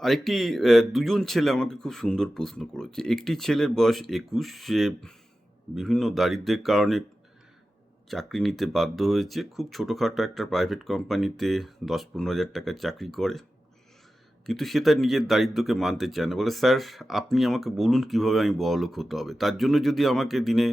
আরেকটি দুজন ছেলে আমাকে খুব সুন্দর প্রশ্ন করেছে। একটি ছেলের বয়স একুশ, সে বিভিন্ন দারিদ্র্যের কারণে চাকরি নিতে বাধ্য হয়েছে। খুব ছোটোখাটো একটা প্রাইভেট কোম্পানিতে দশ পনেরো হাজার টাকার চাকরি করে। কিন্তু সে তার নিজের দারিদ্রকে মানতে চায় না। বলে, স্যার, আপনি আমাকে বলুন কীভাবে আমি বড়লোক হতে হবে? তার জন্য যদি আমাকে দিনে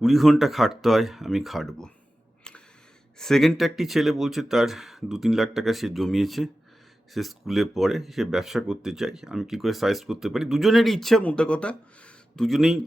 কুড়ি ঘণ্টা খাটতে হয়, আমি খাটবো। সেকেন্ডটা একটি ছেলে বলছে, তার দু তিন লাখ টাকা সে জমিয়েছে। সে স্কুলে পড়ে, সে ব্যবসা করতে চায়। আমি কী করে সাজেস্ট করতে পারি? দুজনেরই ইচ্ছা, মোদ্দা কথা। দুজনেই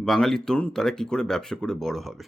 বাঙালির তরুণ, তারা কী করে ব্যবসা করে বড় হবে?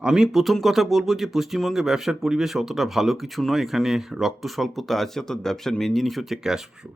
আমি প্রথম কথা বলব যে, পশ্চিমবঙ্গে ব্যবসার পরিবেশ অতটা ভালো কিছু নয়। এখানে রক্ত স্বল্পতা আছে, অর্থাৎ ব্যবসার মেন জিনিস হচ্ছে ক্যাশ ফ্লো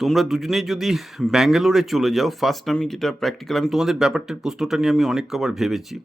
তোমরা দুজনেই যদি ব্যাঙ্গালোরে চলে যাও ফার্স্ট আমি যেটা প্র্যাকটিক্যাল আমি তোমাদের ব্যাপারটার প্রশ্নটা নিয়ে আমি অনেক কবার ভেবেছি।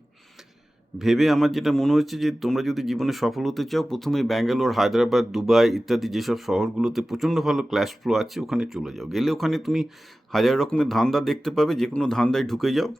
ভেবে আমার যেটা মনে হচ্ছে যে তোমরা যদি জীবনে সফল হতে চাও প্রথমে ব্যাঙ্গালোর, হায়দ্রাবাদ, দুবাই ইত্যাদি যেসব শহরগুলোতে প্রচণ্ড ভালো ক্ল্যাশ ফ্লো আছে, ওখানে চলে যাও। গেলে ওখানে তুমি হাজার রকমের ধান্দা দেখতে পাবে, যে কোনো ধান্দায় ঢুকে যাও,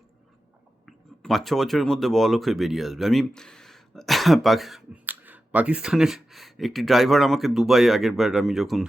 পাঁচ ছ বছরের মধ্যে বড়লোক হয়ে বেরিয়ে আসবে। আমি পাক- পাকিস্তানের একটি ড্রাইভার আমাকে দুবাই আগের বার আমি যখন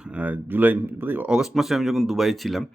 জুলাই অগস্ট মাসে আমি যখন দুবাইয়ে ছিলাম,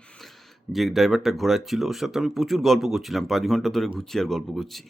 যে ড্রাইভারটা ঘোরাচ্ছিল, ওর সাথে আমি প্রচুর গল্প করছিলাম, পাঁচ ঘণ্টা ধরে ঘুরছি আর গল্প করছি।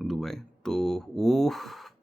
দুবাই। তো ও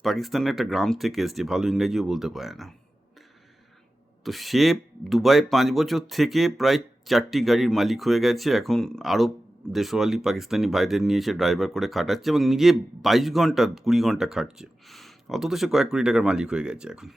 পাকিস্তানের একটা গ্রাম থেকে এসছে, ভালো ইংরেজিও বলতে পারে না। তো সে দুবাই পাঁচ বছর থেকে প্রায় চারটি গাড়ির মালিক হয়ে গেছে। এখন আরও দেশওয়ালি পাকিস্তানি ভাইদের নিয়ে এসে ড্রাইভার করে খাটাচ্ছে এবং নিজে বাইশ ঘণ্টা, কুড়ি ঘণ্টা খাটছে। অন্তত সে কয়েক কোটি টাকার মালিক হয়ে গেছে এখন।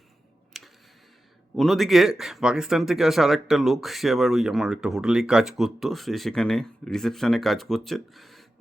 অন্যদিকে পাকিস্তান থেকে আসা আর একটা লোক, সে আবার ওই আমার একটা হোটেলেই কাজ করতো। সে সেখানে রিসেপশানে কাজ করছে।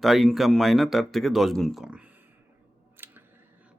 তার ইনকাম মাইনা তার থেকে দশ গুণ কম।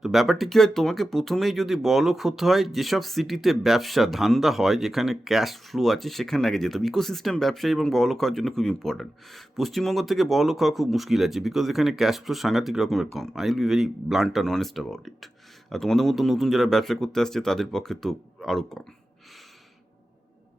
তো ব্যাপারটি কী হয়, তোমাকে প্রথমেই যদি বড়লোক হতে হয়, যেসব সিটিতে ব্যবসা ধান্দা হয়, যেখানে ক্যাশ ফ্লো আছে, সেখানে আগে যেতে হবে। ইকোসিস্টেম ব্যবসা এবং বড়লোক হওয়ার জন্য খুব ইম্পর্ট্যান্ট পশ্চিমবঙ্গ থেকে বড়লোক হওয়া খুব মুশকিল আছে বিকজ এখানে ক্যাশ ফ্লো সাংঘাতিক রকমের কম। I will be very blunt and honest about it আর তোমাদের মতো নতুন যারা ব্যবসা করতে আসছে, তাদের পক্ষে তো আরও কম।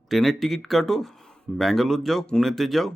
ট্রেনের টিকিট কাটো, ব্যাঙ্গালোর যাও, পুনেতে যাও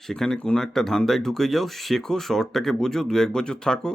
সেখানে কোনো একটা ধান্দায় ঢুকে যাও, শেখো, শহরটাকে বোঝো, দু এক বছর থাকো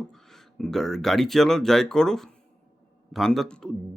গাড়ি চালাও, যাই করো। ধান্দা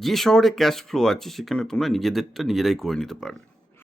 যে শহরে ক্যাশ ফ্লো আছে, সেখানে তোমরা নিজেদেরটা নিজেরাই করে নিতে পারবে।